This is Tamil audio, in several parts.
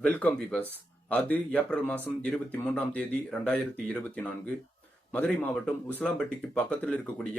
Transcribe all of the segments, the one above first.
வெல்கம் விவர்ஸ் அது ஏப்ரல் மாதம் இருபத்தி மூன்றாம் தேதி ரெண்டாயிரத்தி இருபத்தி நான்கு. மதுரை மாவட்டம் உஸ்லாம்பட்டிக்கு பக்கத்தில் இருக்கக்கூடிய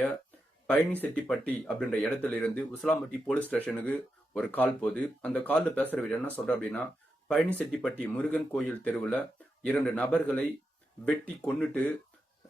பழனிசெட்டிப்பட்டி அப்படின்ற இடத்துல இருந்து உஸ்லாம்பட்டி போலீஸ் ஸ்டேஷனுக்கு ஒரு கால் போது அந்த காலில் பேசுறவர் என்ன சொல்ற அப்படின்னா பழனிசெட்டிப்பட்டி முருகன் கோயில் தெருவில் இரண்டு நபர்களை வெட்டி கொண்டுட்டு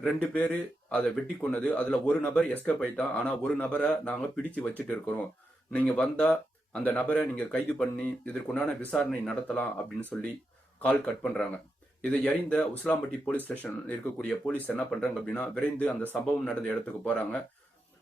ரெண்டு பேர் அதை வெட்டி கொன்னது. அதுல ஒரு நபர் எஸ்கேப் ஆயிட்டான். ஆனா ஒரு நபரை நாங்கள் பிடிச்சு வச்சுட்டு இருக்கிறோம். நீங்க வந்தா அந்த நபரை நீங்கள் கைது பண்ணி இதற்குண்டான விசாரணை நடத்தலாம் அப்படின்னு சொல்லி கால் கட் பண்ணுறாங்க இதை அறிந்த உஸ்லாம்பட்டி போலீஸ் ஸ்டேஷன் இருக்கக்கூடிய போலீஸ் என்ன பண்ணுறாங்க அப்படின்னா விரைந்து அந்த சம்பவம் நடந்த இடத்துக்கு போகிறாங்க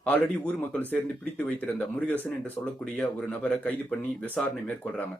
ஆல்ரெடி ஊர் மக்கள் சேர்ந்து பிடித்து வைத்திருந்த முருகேசன் என்று சொல்லக்கூடிய ஒரு நபரை கைது பண்ணி விசாரணை மேற்கொள்கிறாங்க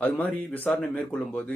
அது மாதிரி விசாரணை மேற்கொள்ளும் போது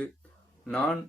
நான்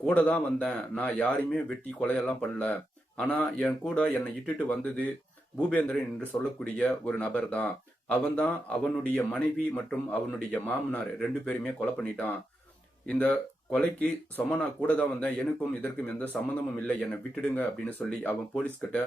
கூட தான் வந்தேன். நான் யாரையுமே வெட்டி கொலையெல்லாம் பண்ணல. ஆனால் என் கூட என்னை இட்டுட்டு வந்தது பூபேந்திரன் என்று சொல்லக்கூடிய ஒரு நபர் தான் அவன் தான் அவனுடைய மனைவி மற்றும் அவனுடைய மாமனார் ரெண்டு பேருமே கொலை பண்ணிட்டான். இந்த கொலைக்கு சொம நான் கூட தான் வந்தேன். எனக்கும் இதற்கும் எந்த சம்மந்தமும் இல்லை. என்னை விட்டுடுங்க அப்படின்னு சொல்லி அவன் போலீஸ் கிட்ட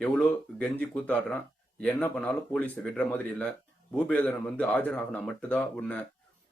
எவ்வளோ கெஞ்சி கூத்தாடுறான். என்ன பண்ணாலும் போலீஸ் விடுற மாதிரி இல்லை. பூபேதரன் வந்து ஆஜராகினா மட்டும்தான் உன்னை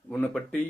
உன்னை பற்றி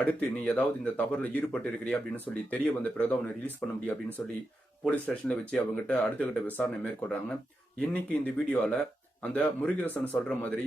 அடுத்து நீ ஏதாவது இந்த தவறில் ஈடுபட்டு இருக்கிறியா அப்படின்னு சொல்லி தெரிய வந்த பிறகு அவனை ரிலீஸ் பண்ண முடியும் அப்படின்னு சொல்லி போலீஸ் ஸ்டேஷன்ல வச்சு அவங்ககிட்ட அடுத்த கட்ட விசாரணை மேற்கொள்றாங்க. இன்னைக்கு இந்த வீடியோவில் அந்த முருகேசன் சொல்ற மாதிரி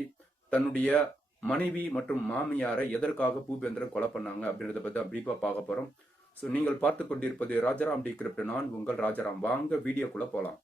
தன்னுடைய மனைவி மற்றும் மாமியாரை எதற்காக பூபேந்திரன் கொலை பண்ணாங்க அப்படின்றத பத்தி பிரீஃபா பார்க்க போறோம். ஸோ நீங்கள் பார்த்து கொண்டிருப்பது ராஜாராம் டி கிரிப்ட் நான் உங்கள் ராஜாராம். வாங்க வீடியோக்குள்ள போலாம்.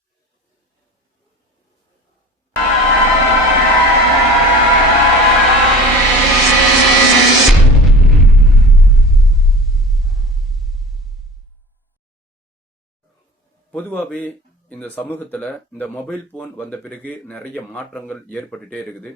பொதுவாகவே இந்த சமூகத்துல இந்த மொபைல் போன் வந்த பிறகு நிறைய மாற்றங்கள் ஏற்பட்டுட்டே இருக்குது.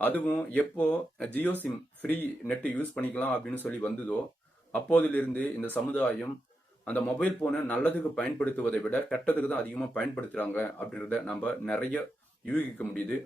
அதுவும் எப்போ Jio sim free net use பண்ணிக்கலாம் அப்படின்னு சொல்லி வந்ததோ அப்போதிலிருந்து இந்த சமுதாயம் அந்த மொபைல் போனை நல்லதுக்கு பயன்படுத்துவதை விட கெட்டதுக்கு தான் அதிகமாக பயன்படுத்துகிறாங்க அப்படின்றத நம்ம நிறைய யூகிக்க முடியுது.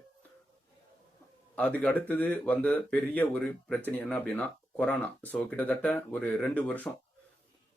அதுக்கு அடுத்தது வந்த பெரிய ஒரு பிரச்சனை என்ன அப்படின்னா கொரோனா. ஸோ கிட்டத்தட்ட ஒரு ரெண்டு வருஷம்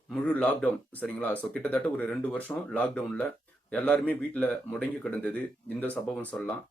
முழு லாக்டவுன் சரிங்களா? ஸோ கிட்டத்தட்ட ஒரு ரெண்டு வருஷம் லாக்டவுனில் எல்லாருமே வீட்டில் முடங்கி கிடந்தது. இந்த சம்பவம் சொல்லலாம்.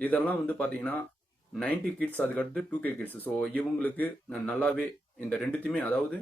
இதெல்லாம் வந்து பார்த்தீங்கன்னா நைன்டி கிட்ஸ் அதுக்கடுத்து டூ கே கிட்ஸ் ஸோ இவங்களுக்கு நல்லாவே இந்த ரெண்டுத்தையுமே அதாவது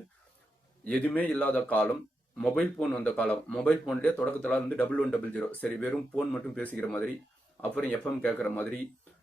எதுவுமே இல்லாத காலம் மொபைல் ஃபோன் வந்த காலம் மொபைல் ஃபோன்லேயே தொடக்கத்தில் வந்து டபுள் ஒன் டபுள் ஜீரோ சரி வெறும் ஃபோன் மட்டும் பேசிக்கிற மாதிரி அப்புறம் எஃப்எம் கேட்குற மாதிரி.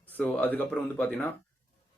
ஸோ அதுக்கப்புறம் வந்து பார்த்தீங்கன்னா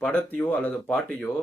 படத்தையோ அல்லது பாட்டையோ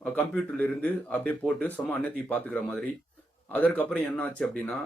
கம்ப்யூட்டர்லேருந்து அப்படியே போட்டு சும்மா அன்னத்தையும் பார்த்துக்கிற மாதிரி. அதற்கப்புறம் என்ன ஆச்சு அப்படின்னா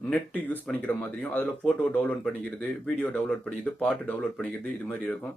நெட்டு யூஸ் பண்ணிக்கிற மாதிரியும் அதில் ஃபோட்டோ டவுன்லோட் பண்ணிக்கிறது வீடியோ டவுன்லோட் பண்ணிக்கிறது பாட்டு டவுன்லோட் பண்ணிக்கிறது இது மாதிரி இருக்கும்.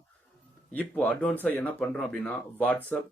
இப்போ அட்வான்ஸாக என்ன பண்ணுறோம் அப்படின்னா வாட்ஸ்அப்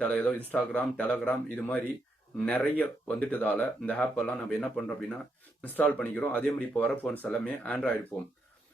டெல ஏதோ இன்ஸ்டாகிராம் டெலகிராம் இது மாதிரி நிறைய வந்துட்டதால இந்த ஆப்பெல்லாம் நம்ம என்ன பண்ணுறோம் அப்படின்னா இன்ஸ்டால் பண்ணிக்கிறோம். அதே மாதிரி இப்போ வர ஃபோன்ஸ் எல்லாமே android phone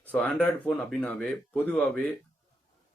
so android phone அப்படின்னாவே பொதுவாகவே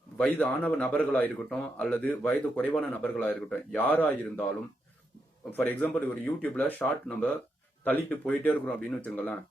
வயது ஆனவ நபர்களாக இருக்கட்டும் அல்லது வயது குறைவான நபர்களாக இருக்கட்டும் யாராக இருந்தாலும் ஃபார் எக்ஸாம்பிள் ஒரு யூடியூப்ல ஷார்ட் நம்ம தள்ளிட்டு போயிட்டே இருக்கிறோம் அப்படின்னு வச்சுங்களேன்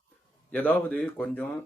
ஏதாவது கொஞ்சம்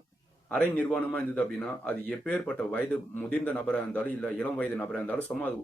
அரை நிர்வாணமாக இருந்தது அப்படின்னா அது எப்பேற்பட்ட வயது முதிர்ந்த நபராக இருந்தாலும் இல்லை இளம் வயது நபராக இருந்தாலும் சும்மா அது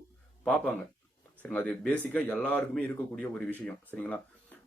பார்ப்பாங்க. சரிங்களா? அது பேசிக்காக எல்லாருக்குமே இருக்கக்கூடிய ஒரு விஷயம். சரிங்களா?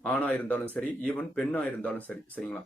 ஆணாக இருந்தாலும் சரி ஈவன் பெண்ணாக இருந்தாலும் சரி. சரிங்களா?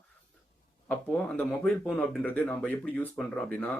அப்போ அந்த மொபைல் ஃபோன் அப்படின்றது நம்ம எப்படி யூஸ் பண்ணுறோம் அப்படின்னா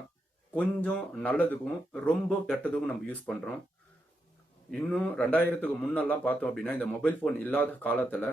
கொஞ்சம் நல்லதுக்கும் ரொம்ப கெட்டதுக்கும் நம்ம யூஸ் பண்ணுறோம் இன்னும் ரெண்டாயிரத்துக்கு முன்னெல்லாம் பார்த்தோம் அப்படின்னா இந்த மொபைல் ஃபோன் இல்லாத காலத்தில்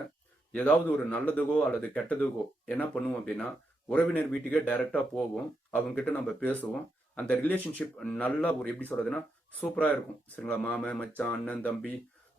ஏதாவது ஒரு நல்லதுக்கோ அல்லது கெட்டதுக்கோ என்ன பண்ணுவோம் அப்படின்னா உறவினர் வீட்டுக்கே டைரக்டா போவோம். அவங்க கிட்ட நம்ம பேசுவோம். அந்த ரிலேஷன்ஷிப் நல்லா ஒரு எப்படி சொல்றதுன்னா சூப்பரா இருக்கும். சரிங்களா? மாமன் மச்சான் அண்ணன் தம்பி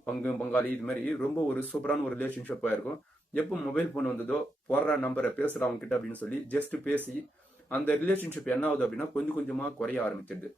பங்கு பங்காளி இது மாதிரி ரொம்ப ஒரு சூப்பரான ஒரு ரிலேஷன்ஷிப்பா இருக்கும். எப்போ மொபைல் ஃபோன் வந்ததோ போடுற நம்பரை பேசுகிற அவங்க கிட்ட அப்படின்னு சொல்லி ஜஸ்ட் பேசி அந்த ரிலேஷன்ஷிப் என்ன ஆகுது அப்படின்னா கொஞ்சம் கொஞ்சமா குறைய ஆரம்பிச்சிடுது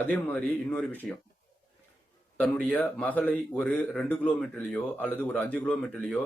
அதே மாதிரி இன்னொரு விஷயம். தன்னுடைய மகளை ஒரு ரெண்டு கிலோமீட்டர்லயோ அல்லது ஒரு அஞ்சு கிலோமீட்டர்லயோ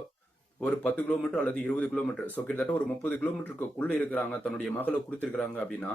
ஒரு பத்து கிலோமீட்டர் அல்லது இருபது கிலோமீட்டர் ஸோ கிட்டத்தட்ட ஒரு முப்பது கிலோமீட்டருக்குள்ளே இருக்கிறாங்க தன்னுடைய மகளை கொடுத்துருக்காங்க அப்படின்னா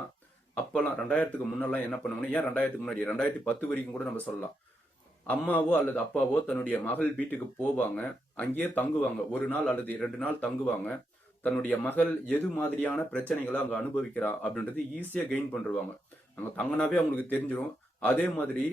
அப்பெல்லாம் ரெண்டாயிரத்துக்கு முன்னெல்லாம் என்ன பண்ணுவாங்க ஏன் ரெண்டாயிரத்துக்கு முன்னாடி? ரெண்டாயிரத்தி பத்து வரைக்கும் கூட நம்ம சொல்லலாம். அம்மாவோ அல்லது அப்பாவோ தன்னுடைய மகள் வீட்டுக்கு போவாங்க அங்கேயே தங்குவாங்க. ஒரு நாள் அல்லது ரெண்டு நாள் தங்குவாங்க. தன்னுடைய மகள் எது மாதிரியான பிரச்சனைகளை அங்கே அனுபவிக்கிறா அப்படின்றது ஈஸியாக கெயின் பண்ணுவாங்க அங்கே தங்கினாவே அவங்களுக்கு தெரிஞ்சிடும் அதே மாதிரி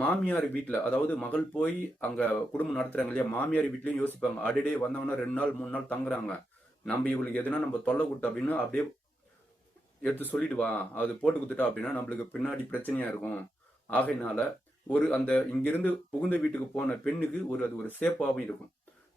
மாமியார் வீட்டில் அதாவது மகள் போய் அங்கே குடும்பம் நடத்துறாங்க இல்லையா மாமியார் வீட்லையும் யோசிப்பாங்க. அடிடே வந்தவங்கன்னா ரெண்டு நாள் மூணு நாள் தங்குறாங்க. நம்ம இவங்களுக்கு எதுனா நம்ம தொல்லை கொடுத்தோம் அப்படின்னு அப்படியே எடுத்து சொல்லிட்டு வா அது போட்டு கொடுத்துட்டா அப்படின்னா நம்மளுக்கு பின்னாடி பிரச்சனையா இருக்கும். ஆகையினால ஒரு அந்த இங்கிருந்து புகுந்த வீட்டுக்கு போன பெண்ணுக்கு ஒரு அது ஒரு சேஃபாகவும் இருக்கும்.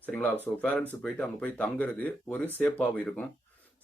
சரிங்களா? ஸோ பேரண்ட்ஸ் போயிட்டு அங்கே போய் தங்குறது ஒரு சேஃபாகவும் இருக்கும்.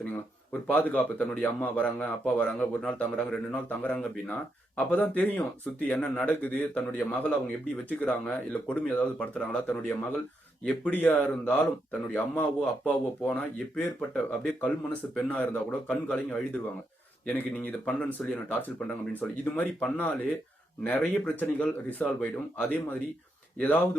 சரிங்களா? ஒரு பாதுகாப்பு தன்னுடைய அம்மா வராங்க அப்பா வராங்க ஒரு நாள் தங்குறாங்க ரெண்டு நாள் தங்குறாங்க அப்படின்னா அப்பதான் தெரியும் சுத்தி என்ன நடக்குது தன்னுடைய மகள் அவங்க எப்படி வச்சுக்கிறாங்க இல்ல கொடுமை ஏதாவது படுத்துறாங்களா தன்னுடைய மகள் எப்படியா இருந்தாலும் தன்னுடைய அம்மாவோ அப்பாவோ போனா எப்பேற்பட்ட அப்படியே கல் மனசு பெண்ணா இருந்தா கூட கண் கலங்கி அழுதுருவாங்க. எனக்கு நீங்க இதை பண்ணலன்னு சொல்லி என்ன டார்ச்சர் பண்றாங்க அப்படின்னு சொல்லி. இது மாதிரி பண்ணாலே நிறைய பிரச்சனைகள் ரிசால்வ் ஆயிடும். அதே மாதிரி ஏதாவது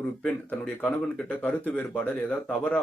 ஒரு பெண் தன்னுடைய கணவன் கிட்ட கருத்து வேறுபாடல் ஏதாவது தவறா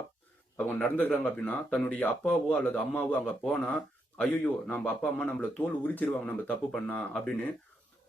அவங்க நடந்துக்கிறாங்க அப்படின்னா தன்னுடைய அப்பாவோ அல்லது அம்மாவோ அங்க போனா ஐயோ நம்ம அப்பா அம்மா நம்மள தோல் உரிச்சிருவாங்க நம்ம தப்பு பண்ணா அப்படின்னு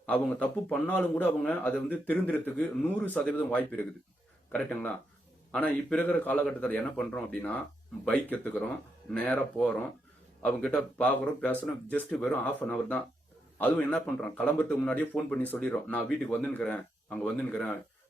அவங்க தப்பு பண்ணாலும் கூட அவங்க அதை வந்து திருந்துறதுக்கு நூறு சதவீதம் வாய்ப்பு இருக்குது. கரெக்டுங்களா ஆனா இப்ப இருக்கிற காலகட்டத்தில் என்ன பண்றோம் அப்படின்னா பைக் எடுத்துக்கிறோம் நேராக போறோம் அவங்க கிட்ட பாக்குறோம் பேசுறோம் ஜஸ்ட் வெறும் ஆஃப் அன் அவர் தான். அதுவும் என்ன பண்றோம்? கிளம்புறதுக்கு முன்னாடியே ஃபோன் பண்ணி சொல்லிடுறோம். நான் வீட்டுக்கு வந்து அங்கே அங்க வந்து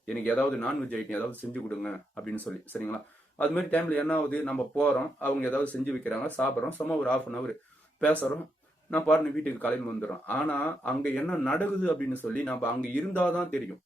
எனக்கு ஏதாவது நான்வெஜ் ஐட்டம் ஏதாவது செஞ்சு கொடுங்க அப்படின்னு சொல்லி. சரிங்களா? அதுமாரி டைமில் டைம்ல என்ன ஆகுது? நம்ம போறோம். அவங்க ஏதாவது செஞ்சு வைக்கிறாங்க. சாப்பிட்றோம். சும்மா ஒரு ஆஃப் அன் அவர் பேசுறோம். நான் பாருங்க வீட்டுக்கு கிளம்பி வந்துடுறோம். ஆனா அங்க என்ன நடக்குது அப்படின்னு சொல்லி நம்ம அங்க இருந்தாதான் தெரியும்.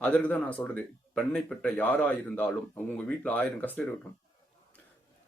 அதற்கு தான் நான் சொல்றது. பெண்ணை பெற்ற யாரா இருந்தாலும் உங்க வீட்டுல ஆயிரம் கஷ்டம் இருக்கட்டும்.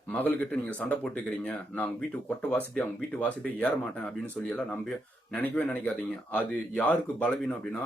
மகள்கிட்ட நீங்க சண்டை போட்டுக்கிறீங்க. நான் வீட்டுக்கு கொட்டை வாசிட்டு அவங்க வீட்டு வாசிட்டே ஏற மாட்டேன் அப்படின்னு சொல்லி எல்லாம் நம்ப நினைக்கவே நினைக்காதீங்க. அது யாருக்கு பலவீனம் அப்படின்னா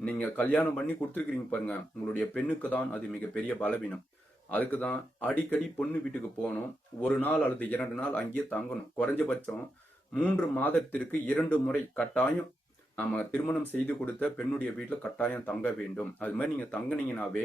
நீங்க கல்யாணம் பண்ணி கொடுத்துருக்கிறீங்க பாருங்க. உங்களுடைய பெண்ணுக்கு தான் அது மிகப்பெரிய பலவீனம். அதுக்கு தான் அடிக்கடி பொண்ணு வீட்டுக்கு போகணும். ஒரு நாள் அல்லது இரண்டு நாள் அங்கேயே தங்கணும். குறைஞ்சபட்சம் மூன்று மாதத்திற்கு இரண்டு முறை கட்டாயம் நம்ம திருமணம் செய்து கொடுத்த பெண்ணுடைய வீட்டில் கட்டாயம் தங்க வேண்டும். அது மாதிரி நீங்கள் தங்கினீங்கனாவே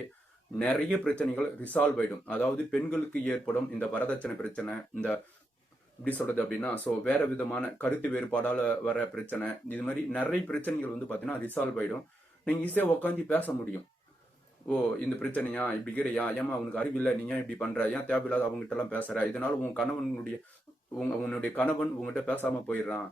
நிறைய பிரச்சனைகள் ரிசால்வ் ஆயிடும். அதாவது பெண்களுக்கு ஏற்படும் இந்த வரதட்சணை பிரச்சனை இந்த எப்படி சொல்றது அப்படின்னா ஸோ வேற விதமான கருத்து வேறுபாடால வர பிரச்சனை இது மாதிரி நிறைய பிரச்சனைகள் வந்து பார்த்தீங்கன்னா ரிசால்வ் ஆயிடும். நீங்கள் ஈஸியாக உட்காந்து பேச முடியும். ஓ இந்த பிரச்சனையா? இப்படி இருக்கிறியா ஏமா அவனுக்கு அறிவில்லை நீ ஏன் இப்படி பண்ற? ஏன் தேவையில்லாத அவங்ககிட்ட எல்லாம் பேசுற? இதனால உன் கணவனுடைய உங்க உன்னுடைய கணவன் உங்ககிட்ட பேசாம போயிடுறான்.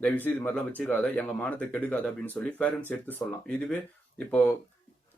தயவுசெய்து இது மாதிரிலாம் வச்சுக்காத. எங்க மானத்தை கெடுக்காத அப்படின்னு சொல்லி பேரண்ட்ஸ் எடுத்து சொல்லலாம். இதுவே இப்போ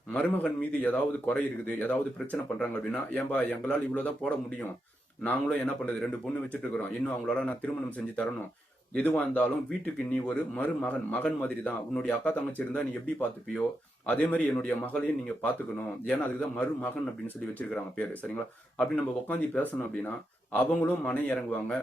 மருமகன் மீது ஏதாவது குறை இருக்குது ஏதாவது பிரச்சனை பண்றாங்க அப்படின்னா ஏன்பா எங்களால் இவ்வளவுதான் போட முடியும். நாங்களும் என்ன பண்றது? ரெண்டு பொண்ணு வச்சுட்டு இருக்கிறோம் இன்னும் அவங்களால நான் திருமணம் செஞ்சு தரணும். எதுவா இருந்தாலும் வீட்டுக்கு நீ ஒரு மருமகன் மகன் மாதிரி தான் உன்னுடைய அக்கா தங்கச்சி இருந்தா நீ எப்படி பாத்துப்பியோ அதே மாதிரி என்னுடைய மகளையும் நீங்க பாத்துக்கணும் ஏன்னா அதுக்குதான் மருமகன் அப்படின்னு சொல்லி வச்சிருக்காங்க பேரு. சரிங்களா? அப்படி நம்ம உட்காந்து பேசணும் அப்படின்னா அவங்களும் மனை இறங்குவாங்க.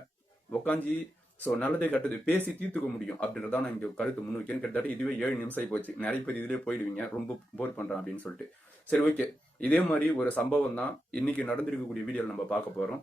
உட்காந்து ஸோ நல்லது கெட்டது பேசி தீர்த்துக்க முடியும் அப்படின்றத நான் இங்க கருத்து முன் வைக்கிறேன். கிட்டத்தட்ட இதுவே ஏழு நிமிஷம் ஆகி போச்சு. நிறைய பேர் இதுலேயே போயிடுவீங்க. ரொம்ப போர் பண்றேன் அப்படின்னு சொல்லிட்டு. சரி ஓகே இதே மாதிரி ஒரு சம்பவம் தான் இன்னைக்கு நடந்திருக்கக்கூடிய வீடியோவில் நம்ம பார்க்க போறோம்.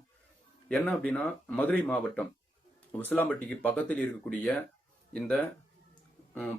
என்ன அப்படின்னா மதுரை மாவட்டம் உசிலாம்பட்டிக்கு பக்கத்தில் இருக்கக்கூடிய இந்த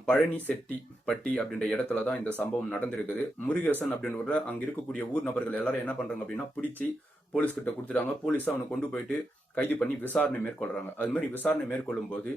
பழனி செட்டி பட்டி அப்படின்ற இடத்துல தான் இந்த சம்பவம் நடந்திருக்குது. முருகேசன் அப்படின்ற அங்க இருக்கக்கூடிய ஊர் நபர்கள் எல்லாரும் என்ன பண்றாங்க அப்படின்னா பிடிச்சி போலீஸ் கிட்ட கொடுத்துட்டாங்க. போலீஸ் அவனை கொண்டு போயிட்டு கைது பண்ணி விசாரணை மேற்கொள்றாங்க. அது மாதிரி விசாரணை மேற்கொள்ளும் போது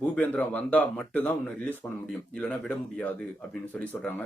பூபேந்திரம் வந்தா மட்டும்தான் உன்னை ரிலீஸ் பண்ண முடியும். இல்லைன்னா விட முடியாது அப்படின்னு சொல்லி சொல்றாங்க.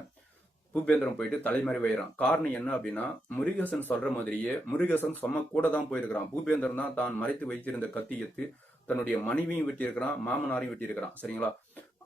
பூபேந்திரம் போயிட்டு தலைமறைவாயிறான் காரணம் என்ன அப்படின்னா முருகேசன் சொல்ற மாதிரியே முருகேசன் சொம்ம கூட தான் போயிருக்கிறான். பூபேந்திரன் தான் தான் மறைத்து வைத்திருந்த கத்தியத்து தன்னுடைய மனைவியும் வெட்டியிருக்கிறான் மாமனாரையும் வெட்டியிருக்கிறான். சரிங்களா?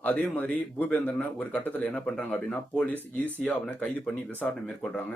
அதே மாதிரி பூபேந்திரனை ஒரு கட்டத்தில் என்ன பண்றாங்க அப்படின்னா போலீஸ் ஈஸியா அவனை கைது பண்ணி விசாரணை மேற்கொள்றாங்க.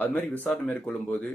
அது மாதிரி விசாரணை மேற்கொள்ளும் போது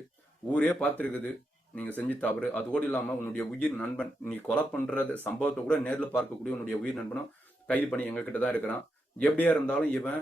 ஊரே பார்த்துருக்குது. நீங்க செஞ்சு தவறு. அதோடு இல்லாம உன்னுடைய உயிர் நண்பன் நீ கொலை பண்றது சம்பவத்தை கூட நேர்ல பார்க்கக்கூடிய உன்னுடைய உயிர் நண்பனும் கைது பண்ணி எங்க கிட்ட தான் இருக்கிறான். எப்படியா இருந்தாலும் இவன்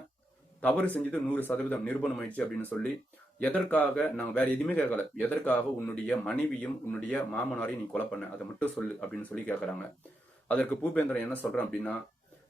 தவறு செஞ்சது நூறு சதவீதம் நிரூபணம் ஆயிடுச்சு அப்படின்னு சொல்லி எதற்காக நாங்க வேற எதுவுமே கேட்கல. எதற்காக உன்னுடைய மனைவியும் உன்னுடைய மாமனாரையும் நீ கொலை பண்ண? அதை மட்டும் சொல்லு அப்படின்னு சொல்லி கேட்கறாங்க அதற்கு பூபேந்திரன் என்ன சொல்றான் அப்படின்னா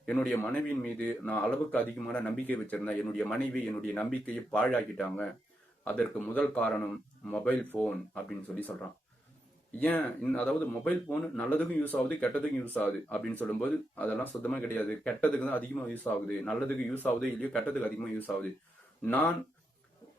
என்னுடைய மனைவியின் மீது நான் அளவுக்கு அதிகமான நம்பிக்கை வச்சிருந்தேன் என்னுடைய மனைவி என்னுடைய நம்பிக்கையை பாழாக்கிட்டாங்க. அதற்கு முதல் காரணம் மொபைல் ஃபோன் அப்படின்னு சொல்லி சொல்றான். ஏன்? இந்த- அதாவது மொபைல் ஃபோன் நல்லதுக்கும் யூஸ் ஆகுது கெட்டதுக்கும் யூஸ் ஆகுது அப்படின்னு சொல்லும்போது அதெல்லாம் சுத்தமா கிடையாது. கெட்டதுக்கு தான் அதிகமாக யூஸ் ஆகுது. நல்லதுக்கு யூஸ் ஆகுது இல்லையோ கெட்டதுக்கு அதிகமாக யூஸ் ஆகுது. நான்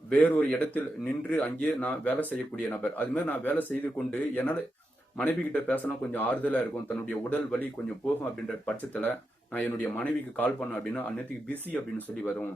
வேறொரு இடத்தில் நின்று அங்கே நான் வேலை செய்யக்கூடிய நபர். அது மாதிரி நான் வேலை செய்து கொண்டு என்னால் மனைவி கிட்ட பேசினா கொஞ்சம் ஆறுதலாக இருக்கும். தன்னுடைய உடல் வலி கொஞ்சம் போகும் அப்படின்ற பட்சத்தில் நான் என்னுடைய மனைவிக்கு கால் பண்ணேன் அப்படின்னா அந்நேரத்துக்கு பிஸி அப்படின்னு சொல்லி வரும்.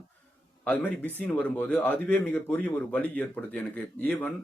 அது மாதிரி பிஸின்னு வரும்போது அதுவே மிகப்பெரிய ஒரு வலி ஏற்படுது எனக்கு. ஈவன்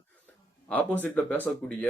ஆப்போசிட்ல பேசக்கூடிய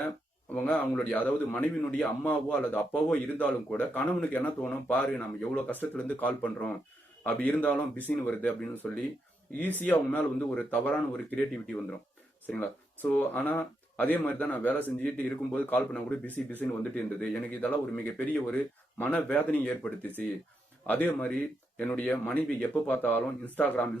அவங்க அவங்களுடைய அதாவது மனைவியினுடைய அம்மாவோ அல்லது அப்பாவோ இருந்தாலும் கூட கணவனுக்கு என்ன தோணும்? பாரு நம்ம எவ்வளவு கஷ்டத்துல இருந்து கால் பண்றோம். அப்படி இருந்தாலும் பிஸின்னு வருது அப்படின்னு சொல்லி ஈஸியா அவங்க மேல வந்து ஒரு தவறான ஒரு கிரியேட்டிவிட்டி வந்துடும் சரிங்களா? சோ ஆனா அதே மாதிரி தான் நான் வேலை செஞ்சுட்டு இருக்கும்போது கால் பண்ண கூட பிஸி பிஸின்னு வந்துட்டு இருந்தது. எனக்கு இதெல்லாம் ஒரு மிகப்பெரிய ஒரு மன வேதனையை ஏற்படுத்துச்சு. அதே மாதிரி என்னுடைய மனைவி எப்போ பார்த்தாலும் இன்ஸ்டாகிராம்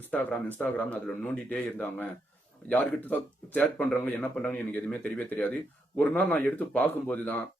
இன்ஸ்டாகிராம் இன்ஸ்டாகிராம் அதில் நோண்டிட்டே இருந்தாங்க. யார்கிட்ட தான் சேட் பண்ணுறாங்க என்ன பண்றாங்க எனக்கு எதுவுமே தெரியவே தெரியாது. ஒரு நாள் நான் எடுத்து பார்க்கும்போது தான்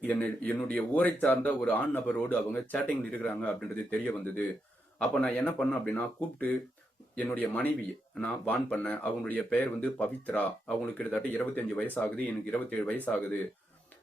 என்னை- என்னுடைய ஊரை சார்ந்த ஒரு ஆண் நபரோடு அவங்க சேட்டிங்ல இருக்கிறாங்க அப்படின்றது தெரிய வந்தது. அப்போ நான் என்ன பண்ணேன் அப்படின்னா கூப்பிட்டு என்னுடைய மனைவி நான் வான் பண்ணேன் அவங்களுடைய பெயர் வந்து பவித்ரா. அவங்களுக்கு கிட்டத்தட்ட 25 வயசு ஆகுது எனக்கு 27 வயசு ஆகுது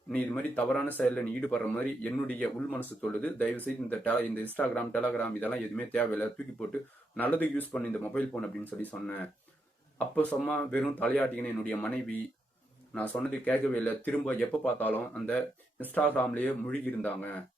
நீ இது மாதிரி தவறான செயலில் நீ ஈடுபடுற மாதிரி என்னுடைய உள் மனசு சொல்லுது. தயவு செய்து இந்த டெ- இந்த இன்ஸ்டாகிராம் டெலகிராம் இதெல்லாம் எதுவுமே தேவையில்லை. தூக்கி போட்டு நல்லதுக்கு யூஸ் பண்ணு இந்த மொபைல் போன் அப்படின்னு சொல்லி சொன்னேன். அப்போ சும்மா வெறும் தலையாட்டிங்கன்னு என்னுடைய மனைவி நான் சொன்னது கேட்கவே இல்லை. திரும்ப எப்போ பார்த்தாலும் அந்த இன்ஸ்டாகிராம்லயே முழுகி இருந்தாங்க.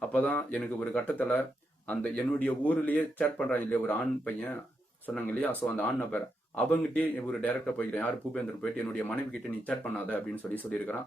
அப்பதான் எனக்கு ஒரு கட்டத்தில் அந்த என்னுடைய ஊர்லயே சேட் பண்றாங்க இல்லையா ஒரு ஆண் பையன் சொன்னாங்க இல்லையா? ஸோ அந்த ஆண் நபர் அவங்ககிட்டயே ஒரு டைரக்டா போய்க்கிறேன். யார் பூபேந்தர் போயிட்டு என்னுடைய மனைவி கிட்ட நீ சேட் பண்ணாத அப்படின்னு சொல்லி சொல்லியிருக்கிறான்.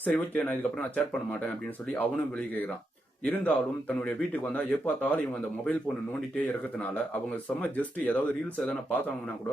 சரி ஓகே நான் இதுக்கப்புறம் நான் சேட் பண்ண மாட்டேன் அப்படின்னு சொல்லி அவனும் வெளியே கேட்கிறான். இருந்தாலும் தன்னுடைய வீட்டுக்கு வந்தா எப்பாத்தாலும் இவங்க அந்த மொபைல் போன் நோண்டிட்டே இருக்கிறதுனால அவங்க சும்மா ஜஸ்ட் ஏதாவது ரீல்ஸ் எதனா பார்த்தாங்கன்னா கூட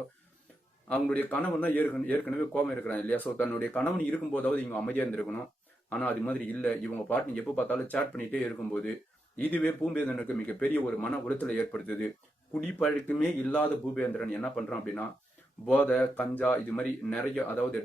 அவங்களுடைய கணவன் தான் ஏற்கனவே ஏற்கனவே கோபம் இருக்கிறான் இல்லையா? ஸோ தன்னுடைய கணவன் இருக்கும்போதாவது இவங்க அமைதியா இருந்திருக்கணும். ஆனா அது மாதிரி இல்ல. இவங்க பாட்டு எப்போ பார்த்தாலும் சேட் பண்ணிட்டே இருக்கும்போது இதுவே பூம்பேதனுக்கு மிகப்பெரிய ஒரு மன உளைச்சலை ஏற்படுத்துது. குடிப்பழக்கமே இல்லாத பூபேந்திரன் என்ன பண்றான் அப்படின்னா போதை கஞ்சா இது மாதிரி நிறைய அதாவது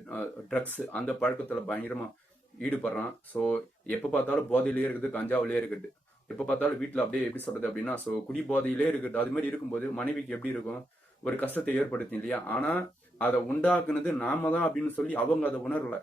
ட்ரக்ஸ் அந்த பழக்கத்துல பயங்கரமா ஈடுபடுறான். ஸோ எப்போ பார்த்தாலும் போதையிலே இருக்குது கஞ்சாவிலே இருக்குது. எப்போ பார்த்தாலும் வீட்டில் அப்படியே எப்படி சொல்றது அப்படின்னா ஸோ குடி போதையிலே இருக்குது. அது மாதிரி இருக்கும்போது மனைவிக்கு எப்படி இருக்கும்? ஒரு கஷ்டத்தை ஏற்படுத்தும் இல்லையா? ஆனால் அதை உண்டாக்குனது நாம தான் அப்படின்னு சொல்லி அவங்க அதை உணரல.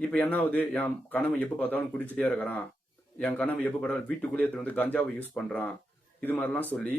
இப்போ என்ன ஆகுது? என் கணவன் எப்போ பார்த்தாலும் குடிச்சிட்டே இருக்கிறான். என் கணவன் எப்போ பார்த்தாலும் வீட்டுக்குள்ளேயே வந்து கஞ்சாவை யூஸ் பண்ணுறான் இது மாதிரிலாம் சொல்லி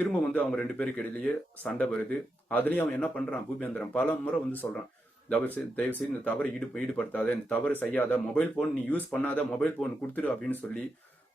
திரும்ப வந்து அவங்க ரெண்டு பேருக்கு இடையிலேயே சண்டை வருது. அதுலயும் அவன் என்ன பண்றான்? பூபேந்திரன் பல முறை வந்து சொல்றான். தயவு செய்து தயவு செய்து இந்த தவறை ஈடு ஈடுபடுத்தாத இந்த தவறு செய்யாத மொபைல் போன் நீ யூஸ் பண்ணாத மொபைல் போன் கொடுத்துரு அப்படின்னு சொல்லி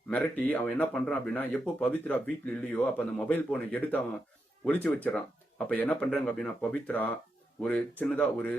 மிரட்டி அவன் என்ன பண்றான் அப்படின்னா எப்போ பவித்ரா வீட்டில் இல்லையோ அப்ப அந்த மொபைல் போனை எடுத்து அவன் ஒழிச்சு வச்சிடறான். அப்ப என்ன பண்றாங்க அப்படின்னா பவித்ரா ஒரு சின்னதா ஒரு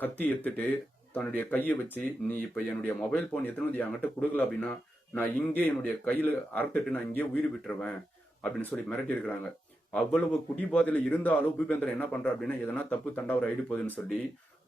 கத்தி எடுத்துட்டு தன்னுடைய கையை வச்சு நீ இப்ப என்னுடைய மொபைல் போன் எத்தனை வந்து என்கிட்ட கொடுக்கல அப்படின்னா நான் இங்கே என்னுடைய கையில அறுத்துட்டு நான் இங்கே உயிர் விட்டுருவேன். அப்படின்னு சொல்லி மிரட்டி இருக்கிறாங்க அவ்வளவு குடிபாதையில இருந்தாலும் பூபேந்திரன் என்ன பண்றா அப்படின்னா எதனா தப்பு தண்டா ஒரு ஐடி போகுதுன்னு சொல்லி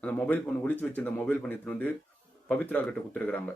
அந்த மொபைல் போன் ஒழிச்சு வச்சிருந்த மொபைல் போன் எடுத்துட்டு வந்து பவித்ரா கிட்ட கொடுத்துருக்காங்க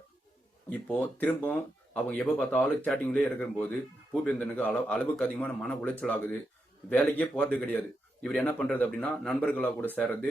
இப்போ திரும்பவும் அவங்க எப்ப பார்த்தாலும் சேட்டிங்லேயே இருக்கும்போது பூபேந்திரனுக்கு அளவு அளவுக்கு அதிகமான மன உளைச்சல் ஆகுது. வேலைக்கே போறது கிடையாது. இவர் என்ன பண்றது அப்படின்னா நண்பர்களா கூட சேர்றது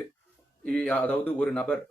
அதாவது ஒரு நபர்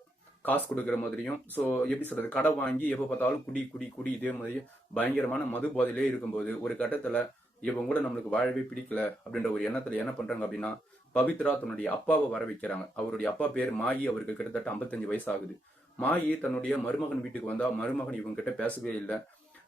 காசு கொடுக்குற மாதிரியும் ஸோ எப்படி சொல்றது கடை வாங்கி எப்போ பார்த்தாலும் குடி குடி குடி இதே மாதிரி பயங்கரமான மது போதையிலே இருக்கும்போது ஒரு கட்டத்துல இவங்க கூட நம்மளுக்கு வாழவே பிடிக்கல அப்படின்ற ஒரு எண்ணத்துல என்ன பண்றாங்க அப்படின்னா பவித்ரா தன்னுடைய அப்பாவை வர வைக்கிறாங்க. அவருடைய அப்பா பேர் மாயி. அவருக்கு கிட்டத்தட்ட 55 வயசு ஆகுது மாயி தன்னுடைய மருமகன் வீட்டுக்கு வந்தா மருமகன் இவங்க கிட்ட பேசவே இல்லை.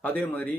அதே மாதிரி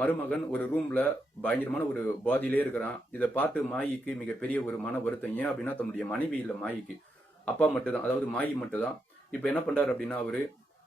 மருமகன் ஒரு ரூம்ல பயங்கரமான ஒரு பாதியிலே இருக்கிறான். இதை பார்த்து மாயிக்கு மிகப்பெரிய ஒரு மன வருத்தம். ஏன் அப்படின்னா தன்னுடைய மனைவி இல்லை மாயிக்கு. அப்பா மட்டும்தான் அதாவது மாயி மட்டும்தான். இப்போ என்ன பண்றாரு அப்படின்னா அவரு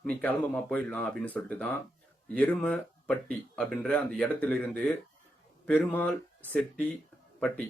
நீ கிளம்பமா போயிடலாம் அப்படின்னு சொல்லிட்டு தான் எருமப்பட்டி அப்படின்ற அந்த இடத்துல இருந்து பெருமாள் செட்டி பட்டி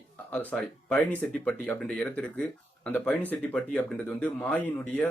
சாரி பழனி செட்டிப்பட்டி அப்படின்ற இடத்திற்கு அந்த பழனி செட்டிப்பட்டி அப்படின்றது வந்து மாயினுடைய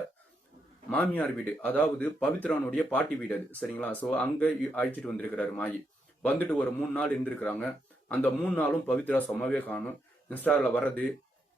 மாமியார் வீடு அதாவது பவித்ரானுடைய பாட்டி வீடு அது சரிங்களா? ஸோ அங்கே அழைச்சிட்டு வந்திருக்கிறாரு மாயி. வந்துட்டு ஒரு மூணு நாள் இருந்திருக்கிறாங்க. அந்த மூணு நாளும் பவித்ரா சும்மாவே காணும். இன்ஸ்டாவில் வர்றது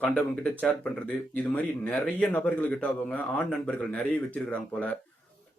கண்டவங்க கிட்ட சேட் பண்றது இது மாதிரி நிறைய நபர்கள்கிட்ட அவங்க ஆண் நண்பர்கள் நிறைய வச்சிருக்கிறாங்க போல.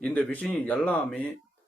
இந்த விஷயம் எல்லாமே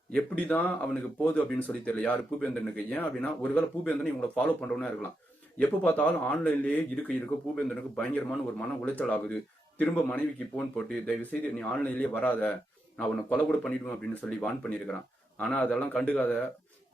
எப்படி தான் அவனுக்கு போகுது அப்படின்னு சொல்லி தெரியல. யாரு பூபேந்திரனுக்கு? ஏன் அப்படின்னா ஒருவேளை பூபேந்திரன் இவங்களை ஃபாலோ பண்ணுறவனா இருக்கலாம். எப்போ பார்த்தாலும் ஆன்லைன்லேயே இருக்க இருக்க பூபேந்திரனுக்கு பயங்கரமான ஒரு மன உளைச்சல் ஆகுது. திரும்ப மனைவிக்கு போன் போட்டு தயவு செய்து நீ ஆன்லைன்லேயே வராத. நான் உன்னை கொலை கூட பண்ணிடுவேன் அப்படின்னு சொல்லி வான் பண்ணியிருக்கிறான். ஆனால் அதெல்லாம் கண்டுக்காத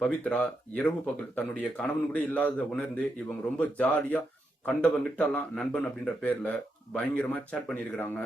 பவித்ரா இரவு பகல் தன்னுடைய கணவன் கூட இல்லாத உணர்ந்து இவங்க ரொம்ப ஜாலியாக கண்டவங்கிட்டலாம் நண்பன் அப்படின்ற பேரில் பயங்கரமாக சேட் பண்ணியிருக்கிறாங்க.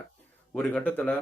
ஒரு கட்டத்தில்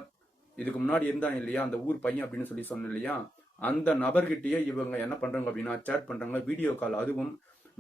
இதுக்கு முன்னாடி இருந்தான் இல்லையா? அந்த ஊர் பையன் அப்படின்னு சொல்லி சொன்னேன் இல்லையா? அந்த நபர்கிட்டயே இவங்க என்ன பண்றாங்க அப்படின்னா சேட் பண்றாங்க வீடியோ கால் அதுவும்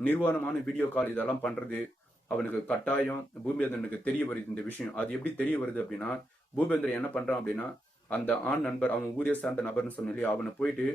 நிர்வாணமான வீடியோ கால் இதெல்லாம் பண்றது. அவனுக்கு கட்டாயம் பூபேந்திரனுக்கு தெரிய வருது இந்த விஷயம். அது எப்படி தெரிய வருது அப்படின்னா பூபேந்திரன் என்ன பண்றான் அப்படின்னா அந்த ஆண் நண்பர் அவன் ஊரே சார்ந்த நபர்னு சொன்ன இல்லையா அவனை போயிட்டு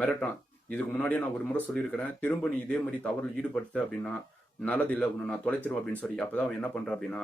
மிரட்டான் இதுக்கு முன்னாடியே நான் ஒரு முறை சொல்லியிருக்கிறேன் திரும்ப நீ இதே மாதிரி தவறில் ஈடுபடுத்த அப்படின்னா நல்லதில்லை உன்னை நான் தொலைச்சிருவேன் அப்படின்னு சொல்லி. அப்பதான் அவன் என்ன பண்றான் அப்படின்னா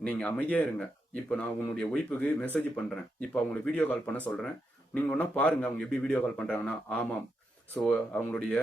நீங்க அமைதியா இருங்க. இப்போ நான் உன்னுடைய ஒய்ஃபுக்கு மெசேஜ் பண்றேன். இப்போ அவங்களுக்கு வீடியோ கால் பண்ண சொல்றேன். நீங்க ஒன்னா பாருங்க அவங்க எப்படி வீடியோ கால் பண்றாங்கன்னா ஆமாம். ஸோ அவங்களுடைய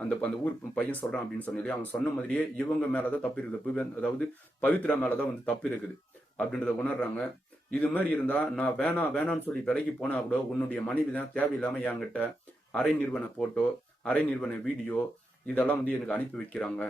அந்த அந்த ஊர் பையன் சொல்றான் அப்படின்னு சொன்னாலே அவன் சொன்ன மாதிரியே இவங்க மேலதான் தப்பு இருக்குது. அதாவது பவித்ரா மேலதான் வந்து தப்பு இருக்குது. அப்படின்றத உணர்றாங்க. இது மாதிரி இருந்தா நான் வேணாம் வேணாம்னு சொல்லி விலைக்கு போனா கூட உன்னுடைய மனைவி தான் தேவையில்லாம என்கிட்ட அரை நிறுவன போட்டோ அரை நிறுவன வீடியோ இதெல்லாம் வந்து எனக்கு அனுப்பி வைக்கிறாங்க.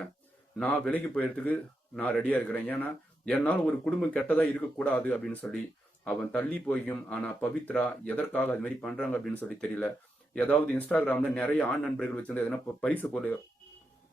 நான் விலைக்கு போயிடுறதுக்கு நான் ரெடியா இருக்கிறேன். ஏன்னா என்னால் ஒரு குடும்பம் கெட்டதா இருக்கக்கூடாது அப்படின்னு சொல்லி அவன் தள்ளி போயும் ஆனா பவித்ரா எதற்காக அது மாதிரி பண்றாங்க அப்படின்னு சொல்லி தெரியல. ஏதாவது இன்ஸ்டாகிராம்ல நிறைய ஆண் நண்பர்கள் வச்சிருந்த எதனா பரிசு பொருள்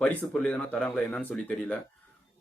பரிசு பொருள் எதனா தராங்களா என்னன்னு சொல்லி தெரியல.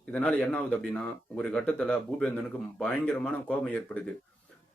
இதனால என்ன ஆகுது அப்படின்னா ஒரு கட்டத்துல பூபேந்தனுக்கு பயங்கரமான கோபம் ஏற்படுது.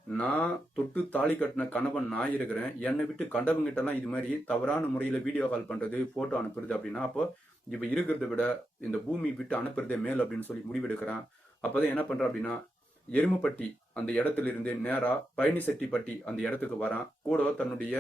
நான் தொட்டு தாலி கட்டின கணவன் நான் இருக்கிறேன். என்னை விட்டு கண்டவங்கிட்ட எல்லாம் இது மாதிரி தவறான முறையில வீடியோ கால் பண்றது போட்டோ அனுப்புறது அப்படின்னா அப்போ இப்ப இருக்கிறத விட இந்த பூமி விட்டு அனுப்புறதே மேல் அப்படின்னு சொல்லி முடிவெடுக்கிறான். அப்பதான் என்ன பண்றான் அப்படின்னா எருமப்பட்டி அந்த இடத்துல இருந்து நேரா பழனிசெட்டிப்பட்டி அந்த இடத்துக்கு வரான். கூட தன்னுடைய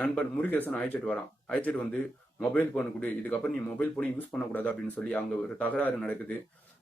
நண்பன் முருகேசன் அழைச்சிட்டு வரான். அழைச்சிட்டு வந்து மொபைல் போன் கொடு இதுக்கப்புறம் நீ மொபைல் போனை யூஸ் பண்ணக்கூடாது அப்படின்னு சொல்லி அங்க ஒரு தகராறு நடக்குது.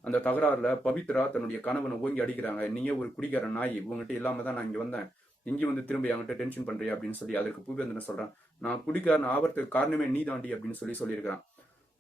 அந்த தகராறுல பவித்ரா தன்னுடைய கணவனை ஓங்கி அடிக்கிறாங்க. நீயே ஒரு குடிக்கிற நாய் உங்ககிட்ட இல்லாம தான் நான் இங்க வந்தேன். இங்க வந்து திரும்ப என்கிட்ட டென்ஷன் பண்றியா அப்படின்னு சொல்லி அதற்கு பூபேந்திரன் சொல்றான். நான் குடிக்காரன் ஆவறதுக்கு காரணமே நீ தாண்டி அப்படின்னு சொல்லி சொல்லியிருக்கிறான்.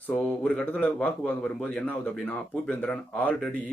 ஸோ ஒரு கட்டத்தில் வாக்குவாதம் வரும்போது என்ன ஆகுது அப்படின்னா பூபேந்திரன் ஆல்ரெடி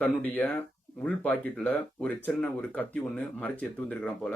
தன்னுடைய உள் பாக்கெட்ல ஒரு சின்ன ஒரு கத்தி ஒன்று மறைச்சு எடுத்து வந்திருக்கிறான் போல.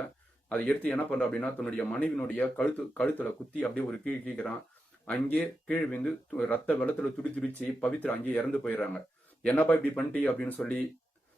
அதை எடுத்து என்ன பண்ணுறான் அப்படின்னா தன்னுடைய மனைவினுடைய கழுத்து கழுத்துல குத்தி அப்படியே ஒரு கீழ் கீக்கிறான் அங்கே கீழ் விந்து ரத்த வெள்ளத்துல துடி துடிச்சு பவித்ரா அங்கேயே இறந்து போயிடுறாங்க. என்னப்பா இப்படி பண்ணிட்டி அப்படின்னு சொல்லி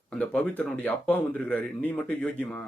அந்த பவித்ரனுடைய அப்பா வந்திருக்கிறாரு. நீ மட்டும் யோகியமா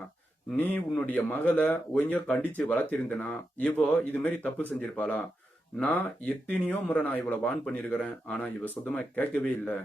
நீ உன்னுடைய மகளை ஒய்யா கண்டிச்சு வளர்த்திருந்தனா இவோ இது மாதிரி தப்பு செஞ்சிருப்பாளா? நான் எத்தனையோ முறை நான் இவளை வான் பண்ணியிருக்கிறேன். ஆனா இவ சுத்தமா கேட்கவே இல்லை.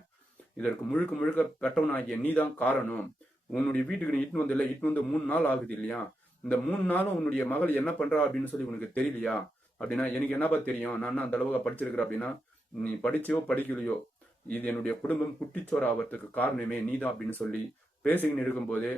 இதற்கு முழுக்க முழுக்க பெற்றவனாகிய நீ தான் காரணம். உன்னுடைய வீட்டுக்கு நீ இட்டுன்னு வந்து இல்ல இட்டுன்னு வந்து மூணு நாள் ஆகுது இல்லையா? இந்த மூணு நாளும் உன்னுடைய மகள் என்ன பண்றா அப்படின்னு சொல்லி உனக்கு தெரியலையா? அப்படின்னா எனக்கு என்னப்பா தெரியும்? நான் அந்த அளவுக்கு படிச்சிருக்கிறேன் அப்படின்னா நீ படிச்சியோ படிக்கலையோ இது என்னுடைய குடும்பம் குட்டிச்சோர் ஆவறதுக்கு காரணமே நீதான் அப்படின்னு சொல்லி பேசிக்கின்னு இருக்கும்போது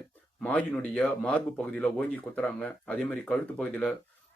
மாயினுடைய மார்பு பகுதியில ஓங்கி குத்துறாங்க. அதே மாதிரி கழுத்து பகுதியில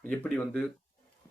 எப்படி வந்து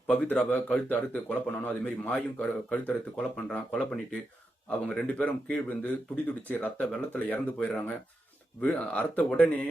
பவித்ராவை கழுத்து அறுத்து கொலை பண்ணானோ அதே மாதிரி மாயும் கரு- கழுத்து அறுத்து கொலை பண்றான் கொலை பண்ணிட்டு அவங்க ரெண்டு பேரும் கீழ் விழுந்து துடி துடிச்சு ரத்த வெள்ளத்துல இறந்து போயிடுறாங்க. அறுத்த உடனே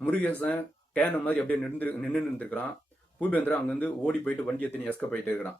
முருகேசன் கேன மாதிரி அப்படியே நின்று நின்று இருந்திருக்கிறான் பூபேந்திரா அங்கிருந்து ஓடி போயிட்டு வண்டி எத்தனை எஸ்க போயிட்டு இருக்கிறான்.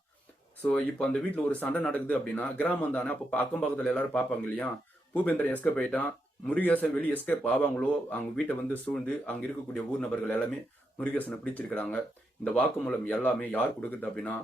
ஸோ இப்போ அந்த வீட்டில் ஒரு சண்டை நடக்குது அப்படின்னா கிராமம் தானே அப்போ அக்கம் பக்கத்தில் எல்லாரும் பார்ப்பாங்க இல்லையா? பூபேந்திரன் எஸ்க போயிட்டான் முருகேசன் வெளியே எஸ்கேப் ஆவாங்களோ அவங்க வீட்டை வந்து சூழ்ந்து அங்கே இருக்கக்கூடிய ஊர் நபர்கள் எல்லாமே முருகேசனை பிடிச்சிருக்கிறாங்க. இந்த வாக்குமூலம் எல்லாமே யார் கொடுக்குறது அப்படின்னா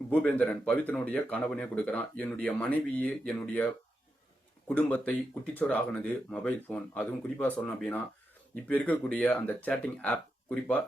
பூபேந்திரன் பவித்ரனுடைய கணவனே கொடுக்கறான். என்னுடைய மனைவியே என்னுடைய குடும்பத்தை குட்டிச்சோர் ஆகுனது மொபைல் ஃபோன் அதுவும் குறிப்பா சொல்லணும் அப்படின்னா இப்ப இருக்கக்கூடிய அந்த சேட்டிங் ஆப் குறிப்பா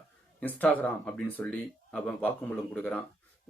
இன்ஸ்டாகிராம் அப்படின்னு சொல்லி அவன் வாக்குமூலம் கொடுக்கறான்.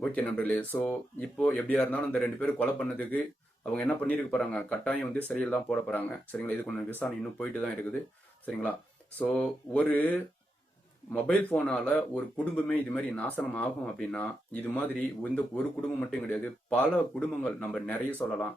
ஓகே நண்பர்களே ஸோ இப்போ எப்படியா இருந்தாலும் இந்த ரெண்டு பேரும் கொலை பண்ணதுக்கு அவங்க என்ன பண்ணியிருக்க போறாங்க? கட்டாயம் வந்து சிறையில் தான் போட போறாங்க. சரிங்களா? இது கொஞ்சம் விசாரணை இன்னும் போயிட்டு தான் இருக்குது. சரிங்களா? ஸோ ஒரு மொபைல் போனால ஒரு குடும்பமே இது மாதிரி நாசனம் ஆகும் அப்படின்னா இது மாதிரி இந்த ஒரு குடும்பம் மட்டும் கிடையாது பல குடும்பங்கள் நம்ம நிறைய சொல்லலாம்.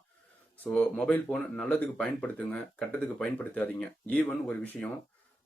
ஸோ மொபைல் போன் நல்லதுக்கு பயன்படுத்துங்க கெட்டதுக்கு பயன்படுத்தாதீங்க. ஈவன் ஒரு விஷயம்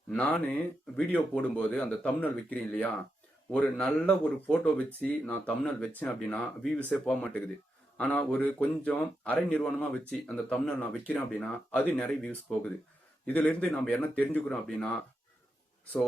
நான் வீடியோ போடும்போது அந்த தம்னல் வைக்கிறேன் இல்லையா? ஒரு நல்ல ஒரு போட்டோ வச்சு நான் தம்னல் வச்சேன் அப்படின்னா வியூஸே போக மாட்டேங்குது. ஆனால் ஒரு கொஞ்சம் அரை நிறுவனமா வச்சு அந்த தம்னல் நான் வைக்கிறேன் அப்படின்னா அது நிறைய வியூஸ் போகுது. இதுலேருந்து நம்ம என்ன தெரிஞ்சுக்கிறோம் அப்படின்னா ஸோ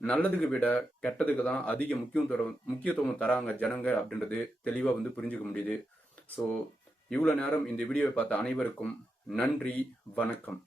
நல்லதுக்கு விட கெட்டதுக்கு தான் அதிக முக்கியத்துவம் முக்கியத்துவம் தராங்க ஜனங்க அப்படின்றது தெளிவாக வந்து புரிஞ்சுக்க முடியுது. ஸோ இவ்வளோ நேரம் இந்த வீடியோவை பார்த்த அனைவருக்கும் நன்றி வணக்கம்.